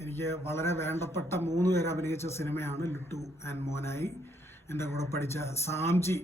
എനിക്ക് വളരെ വേണ്ടപ്പെട്ട മൂന്ന് പേര് അഭിനയിച്ച സിനിമയാണ് ലുട്ടു ആൻഡ് മോനായി. എന്റെ കൂടെ പഠിച്ച സാംജി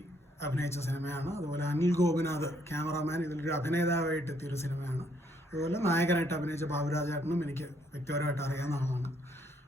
അഭിനയിച്ച സിനിമയാണ്. അതുപോലെ അനിൽ ഗോപിനാഥ് ക്യാമറാമാൻ ഇതിലൊരു അഭിനേതാവായിട്ട് എത്തിയൊരു സിനിമയാണ്. അതുപോലെ നായകനായിട്ട് അഭിനയിച്ച ബാബുരാജേട്ടനും എനിക്ക് വ്യക്തിപരമായിട്ട് അറിയാവുന്ന ആളാണ്.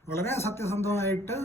വളരെ സത്യസന്ധമായിട്ട്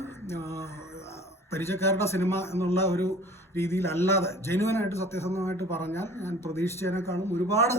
പരിചയക്കാരുടെ സിനിമ എന്നുള്ള ഒരു രീതിയിലല്ലാതെ ജെനുവനായിട്ട് സത്യസന്ധമായിട്ട് പറഞ്ഞാൽ ഞാൻ പ്രതീക്ഷിച്ചതിനേക്കാളും ഒരുപാട്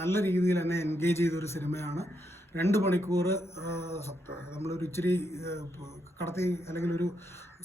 നല്ല രീതിയിൽ എന്നെ എൻഗേജ് ചെയ്തൊരു സിനിമയാണ്. രണ്ട് മണിക്കൂർ നമ്മളൊരു ഇച്ചിരി കടത്തി അല്ലെങ്കിൽ ഒരു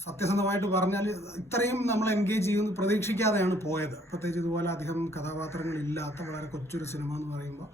സത്യസന്ധമായിട്ട് പറഞ്ഞാൽ ഇത്രയും നമ്മൾ എൻഗേജ് ചെയ്യുമെന്ന് പ്രതീക്ഷിക്കാതെയാണ് പോയത്. പ്രത്യേകിച്ച് ഇതുപോലെ അധികം കഥാപാത്രങ്ങളില്ലാത്ത വളരെ കൊച്ചൊരു സിനിമ എന്ന് പറയുമ്പോൾ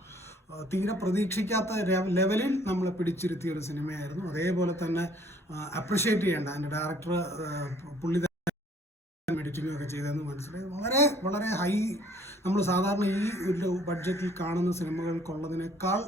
തീരെ പ്രതീക്ഷിക്കാത്ത ലെവലിൽ നമ്മളെ പിടിച്ചിരുത്തിയ ഒരു സിനിമയായിരുന്നു. അതേപോലെ തന്നെ അപ്രിഷ്യേറ്റ് ചെയ്യേണ്ട അതിന്റെ ഡയറക്ടർ പുള്ളി എഡിറ്റിംഗ് ഒക്കെ ചെയ്തതെന്ന് മനസ്സിലായി. വളരെ വളരെ ഹൈ നമ്മൾ സാധാരണ ഈ ഒരു ബഡ്ജറ്റിൽ കാണുന്ന സിനിമകൾക്കുള്ളതിനേക്കാൾ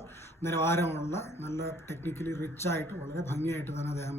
നിലവാരമുള്ള നല്ല ടെക്നിക്കലി റിച്ച് ആയിട്ട് വളരെ ഭംഗിയായിട്ട് തന്നെ അദ്ദേഹം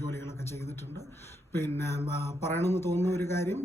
ജോലികളൊക്കെ ചെയ്തിട്ടുണ്ട്. പിന്നെ പറയണമെന്ന് തോന്നുന്ന ഒരു കാര്യം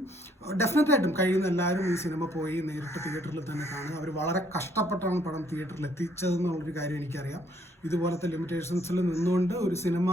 ഡെഫിനറ്റ് ആയിട്ടും കഴിയുന്ന എല്ലാവരും ഈ സിനിമ പോയി നേരിട്ട് തിയേറ്ററിൽ തന്നെ കാണുക. അവർ വളരെ കഷ്ടപ്പെട്ടാണ് പടം തിയേറ്ററിൽ എത്തിച്ചതെന്നുള്ളൊരു കാര്യം എനിക്കറിയാം. ഇതുപോലത്തെ ലിമിറ്റേഷൻസിൽ നിന്നുകൊണ്ട് ഒരു സിനിമ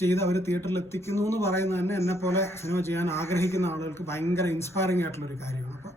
ചെയ്ത് അവർ തിയേറ്ററിൽ എത്തിക്കുന്നു എന്ന് പറയുന്നത് തന്നെ എന്നെപ്പോലെ പോലെ സിനിമ ചെയ്യാൻ ആഗ്രഹിക്കുന്ന ആളുകൾക്ക് ഭയങ്കര ഇൻസ്പയറിംഗ് ആയിട്ടുള്ളൊരു കാര്യമാണ്. അപ്പോൾ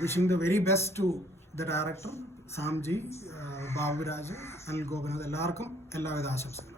wishing the very best to the director Samji Baburaj Anil Gopanath എല്ലാവർക്കും എല്ലാവിധ ആശംസകളും.